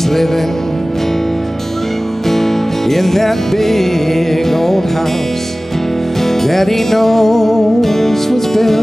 He's living in that big old house that he knows was built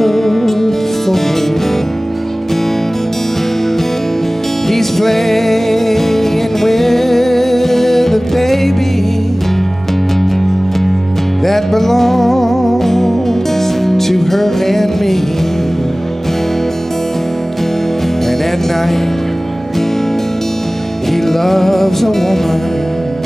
loves a woman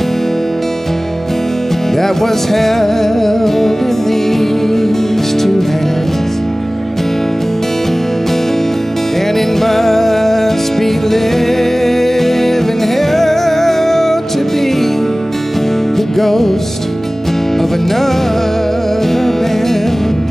that was held in these two hands. And it must be living hell to be the ghost of another man.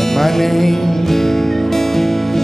And my name,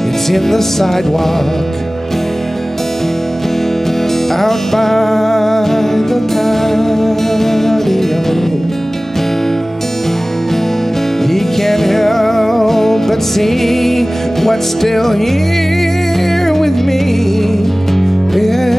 it's in the sidewalk out by the patio. He can't help but see what's still here with me. Everywhere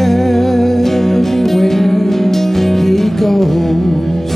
he goes,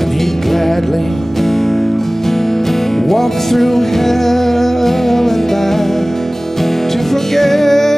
and he'd gladly walk through hell and back to forget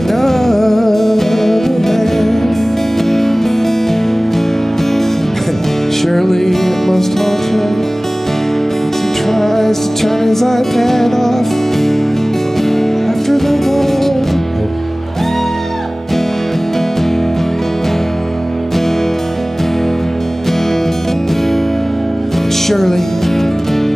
another man. Surely it must haunt him as he tries to turn his iPad off after the ball. Surely,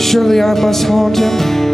surely I must haunt him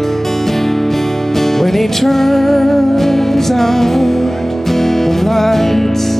when he turns out the lights.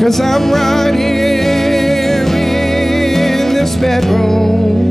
Cause I'm right here in this bedroom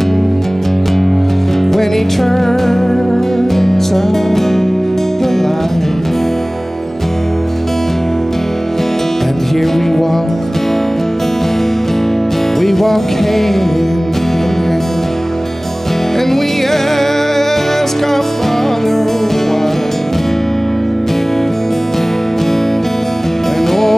when he turns out the light. And here we walk, we walk hand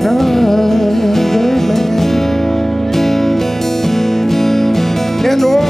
another man. And oh.